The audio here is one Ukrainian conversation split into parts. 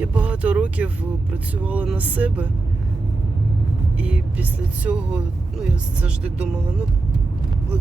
Я багато років працювала на себе, і після цього ну, я завжди думала, ну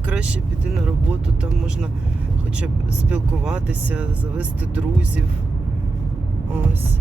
краще піти на роботу, там можна хоча б спілкуватися, завести друзів. Ось.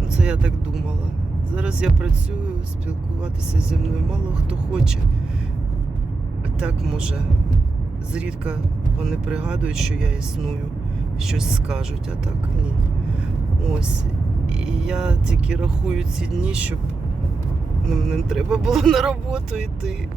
Ну, Це я так думала. Зараз я працюю, спілкуватися зі мною мало хто хоче. Так може, зрідка вони пригадують, що я існую, щось скажуть, а так ні. Ось. І я тільки рахую ці дні, щоб нам не треба було на роботу йти.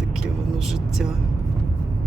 Таке воно життя.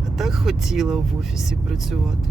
А так хотіла в офісі працювати.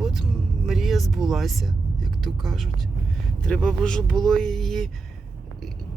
От мрія збулася, як то кажуть. Треба було її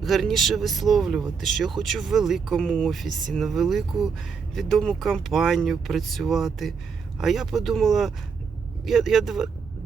гарніше висловлювати, що я хочу в великому офісі, на велику відому компанію працювати. А я подумала, я, я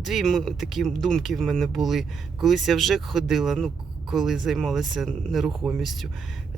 дві такі думки в мене були. Колись я в ЖЕК ходила, ну, коли займалася нерухомістю.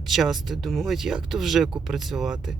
Часто думала, «Ой, як то в ЖЕКу працювати.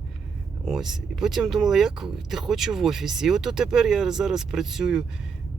Ось. І потім думала, як ти хочу в офісі. І от тепер я зараз працюю,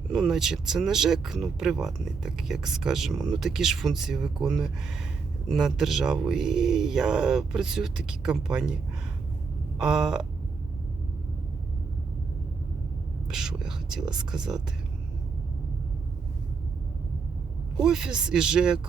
ну, наче це не ЖЕК, ну, приватний, так як скажемо. Ну, такі ж функції виконує на державу. І я працюю в такій компанії. А що я хотіла сказати? Офіс і ЖЕК.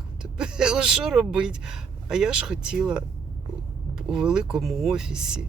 Що робити? А я ж хотіла у великому офісі,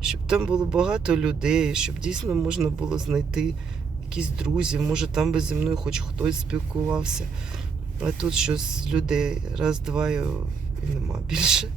щоб там було багато людей, щоб дійсно можна було знайти якісь друзів, може там би зі мною хоч хтось спілкувався. А тут щось людей раз-два і нема більше.